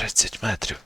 30 метрів.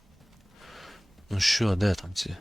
Ну що, де там ці?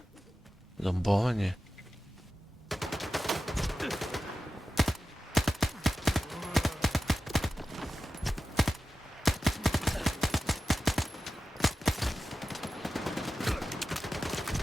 Зомбовані?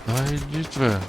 А йдіть ви.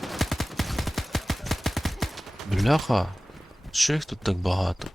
Бляха. Що їх тут так багато?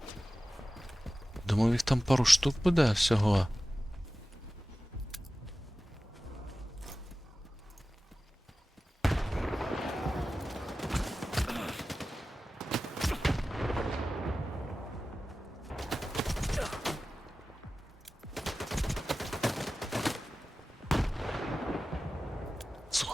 Думав, їх там пару штук буде всього.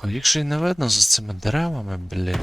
Слухай, їх же й не видно за цими деревами, блін.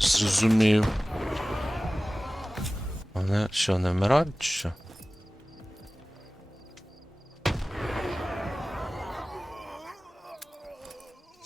Зрозумів. Вони що, не вмирають чи що?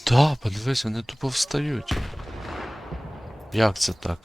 Да, подивись, вони тупо встають. Як це так?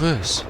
Подивись.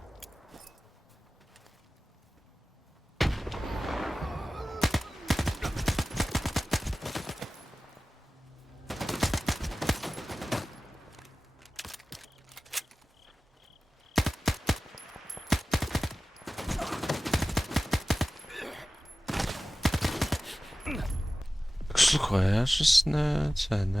Слухай, я щось не це не,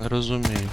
не розумію.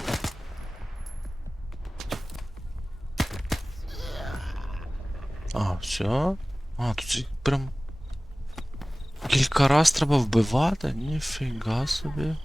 А, все? А, тут прям. Кілька раз треба вбивати? Ніфіга собі.